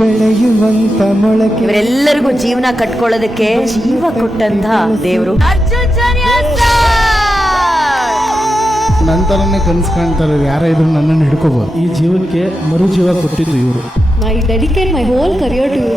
ಬೆಳೆಯುವಂತ ಮೊಳಕೆ. ಇವರೆಲ್ಲರಿಗೂ ಜೀವನ ಕಟ್ಕೊಳ್ಳೋದಕ್ಕೆ ಜೀವ ಕೊಟ್ಟಂತ ದೇವರು. ನಂತರನೇ ಕನ್ಸು ಕಾಣ್ತಾರೆ ಯಾರೇ ಇದ್ರು ನನ್ನನ್ನು ಹಿಡ್ಕೋಬಹುದು ಈ ಜೀವಕ್ಕೆ ಮರುಜೀವ ಕೊಟ್ಟಿದ್ದು ಇವರು. I dedicate my whole career to you.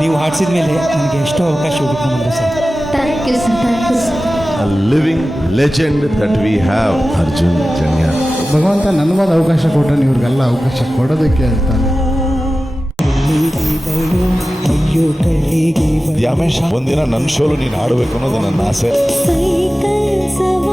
ನೀವು ಹಾಡಿಸಿದ ಮೇಲೆ ನನಗೆ ಎಷ್ಟೋ ಅವಕಾಶ ಹುಡುಕೊಂಡು sir. Thank you sir thank you sir. a living legend that we have, Arjun Janya. ಭಗವಂತ ನನಗೊಂದು ಅವಕಾಶ ಕೊಟ್ಟನು ಇವ್ರಿಗೆಲ್ಲ ಅವಕಾಶ ಕೊಡೋದಕ್ಕೆ ಹೇಳ್ತಾನೆ ದ್ಯಾಮೇಶ ಒಂದಿನ ನನ್ನ ಶೋಲು ನೀನು ಆಡಬೇಕು ಅನ್ನೋದು ನನ್ನ ಆಸೆ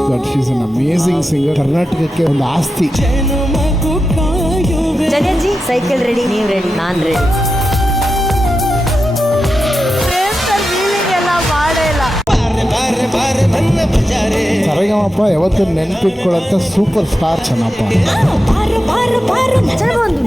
but she's an amazing singer ಕರ್ನಾಟಕಕ್ಕೆ ಒಂದು ಆಸ್ತಿ ಜಗಜ್ಜಿ ಸೈಕಲ್ ರೆಡಿ ನೀವು ರೆಡಿ ನಾನ್ ರೆಡಿ ಎಲ್ಲ ಮಾಡೇ ಇಲ್ಲ ಸರಿಗಮಪ್ಪ ಯಾವತ್ತೂ ನೆನಪಿಟ್ಕೊಳ್ಳಂತ ಸೂಪರ್ ಸ್ಟಾರ್ ಚೆನ್ನಪ್ಪ ಒಂದು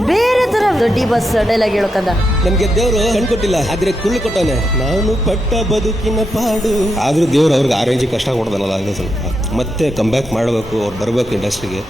ದೊಡ್ಡಿ ಬಸ್ ಡೈಲಾಗ್ ಹೇಳೋಕಂದ. ನಮ್ಗೆ ದೇವರು ಕಣ್ಕೊಟ್ಟಿಲ್ಲ ಆದ್ರೆ ಕುಳ್ಳು ಕೊಟ್ಟವನೆ. ನಾನು ಪಟ್ಟ ಬದುಕಿನ ಪಾಡು. ಆದ್ರೆ ದೇವ್ರು ಅವ್ರಿಗೆ ಆ ರೇಂಜಿಗೆ ಕಷ್ಟ ಕೊಡ್ದಲ್ಲ ಅದೇ ಸ್ವಲ್ಪ. ಮತ್ತೆ ಕಮ್ ಬ್ಯಾಕ್ ಮಾಡಬೇಕು ಅವ್ರು ಬರಬೇಕು ಇಂಡಸ್ಟ್ರಿಗೆ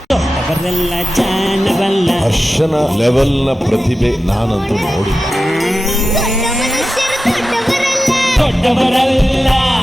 ಹರ್ಷನ ಲೆವೆಲ್ನ ಪ್ರತಿಭೆ ನಾನಂತೂ ನೋಡಿಲ್ಲ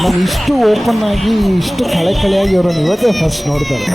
ನಾನು ಇಷ್ಟು ಓಪನ್ ಆಗಿ ಇಷ್ಟು ಕಳೆ ಕಳೆಯಾಗಿ ಅವರನ್ನು ಇವತ್ತೇ ಫಸ್ಟ್ ನೋಡ್ತಾರೆ.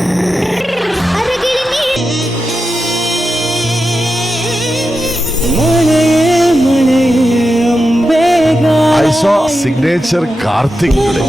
I saw signature Karthik today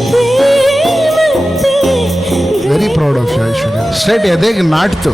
very proud of Aishwarya straight ಎದೆಗೆ ನಾಟ್ತು.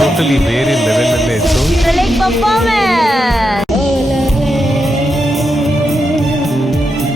ಟೋಟಲಿ ಬೇರೆ ಲೆವೆಲ್ ಇತ್ತು.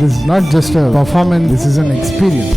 Is not just a performance this is an experience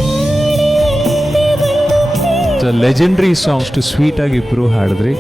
legendary songs too sweet ಆಗಿ ಇಬ್ರು ಹಾಡಿದ್ರಿ.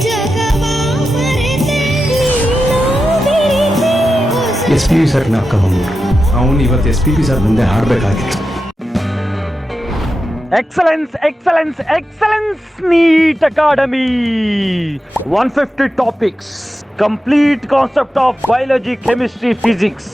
ಎಸ್ ಪಿ ಸರ್ ಕರ್ಕೊಂಡು ಅವನು ಇವತ್ತು ಎಸ್ ಪಿ ಪಿ ಸರ್ ಮುಂದೆ ಹಾಡಬೇಕಾಗಿತ್ತು Excellence, excellence, excellence, NEET Academy. 150 topics, complete concept of biology, chemistry, physics.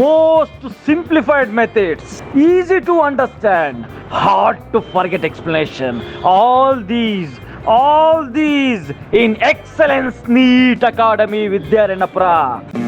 Most simplified methods, easy to understand, hard to forget explanation. All these, all these in Excellence NEET Academy Vidyaranapura.